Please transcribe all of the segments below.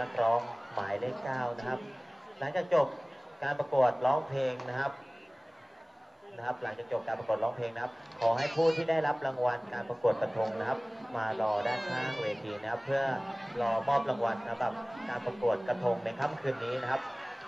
นักร้องหมายเลขเก้านะครับ หลังจากจบการประกวดร้องเพลงนะครับนะครับ หลังจากจบการประกวดร้องเพลงนะครับ ขอให้ผู้ที่ได้รับรางวัลการประกวดกระทงนะครับ มารอด้านข้างเวทีนะครับ เพื่อรอมอบรางวัลสำหรับการประกวดกระทงในค่ำคืนนี้นะครับ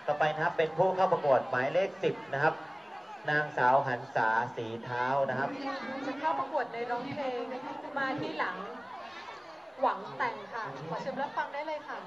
ต่อไปนะครับเป็นผู้เข้าประกวดหมายเลขสิบนะครับ นางสาวหันษาสีเท้านะครับจะเข้าประกวดในร้องเพลงมาที่หลังหวังแต่งค่ะ ขอเชิญรับฟังได้เลยค่ะ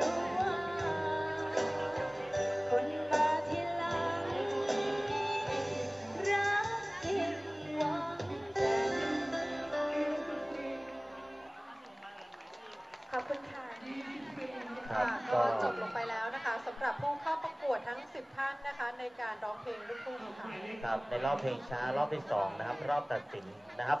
ก็จบลงไปแล้วนะคะสำหรับผู้เข้าประกวดทั้ง 10 ท่านนะคะ ในการร้องเพลงลูกทุ่งค่ะครับในรอบเพลงช้ารอบที่สองนะครับ รอบตัดสินนะครับ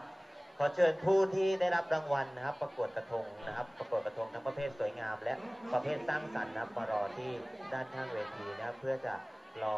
ขอเชิญผู้ที่ได้รับรางวัลนะครับ ประกวดกระทงนะครับ ประกวดกระทงทั้งประเภทสวยงาม และประเภทสร้างสรรค์นะครับมารอที่ด้านข้างเวทีนะครับ เพื่อจะรอ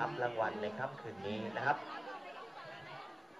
รับรางวัลในค่ำคืนนี้นะครับ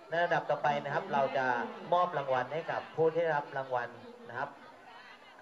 ในระดับต่อไปนะครับ เราจะมอบรางวัลให้กับผู้ที่ได้รับรางวัลนะครับ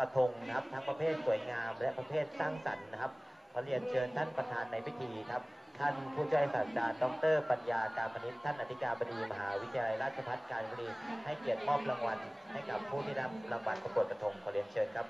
กระทงนะครับ ทั้งประเภทสวยงาม และประเภทสร้างสรรค์นะครับขอเรียนเชิญท่านประธานในพิธีครับ ท่านผู้ช่วยศาสตราจารย์ดร ปัญญาการพนิษฐ์ท่านอธิการบดีมหาวิทยาลัยราชภัฏการบุรีให้เกียรติมอบรางวัลให้กับผู้ที่ได้รับรางวัลประกวดกระทงขอเรียนเชิญครับ